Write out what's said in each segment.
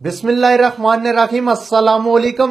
अस्सलाम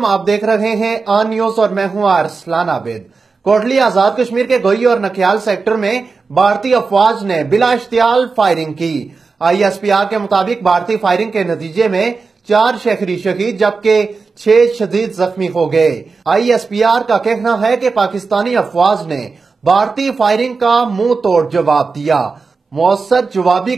आप देख रहे हैं आन न्यूज़ और मैं हूँ अरसलान आबिद। कोटली आज़ाद कश्मीर के गोई और नकियाल सेक्टर में भारतीय अफवाज ने बिला इश्तियाल फायरिंग की। आईएसपीआर के मुताबिक भारतीय फायरिंग के नतीजे में चार शहरी शहीद, जबकि छह शदीद जख्मी हो गए। आईएसपीआर का कहना है कि पाकिस्तानी अफवाज ने भारतीय फायरिंग का मुँह तोड़ जवाब दिया। मौसर जवाबी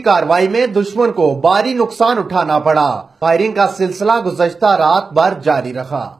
कार्रवाई में दुश्मन को भारी नुकसान उठाना पड़ा। फायरिंग का सिलसिला गुजश्ता रात भर जारी रहा।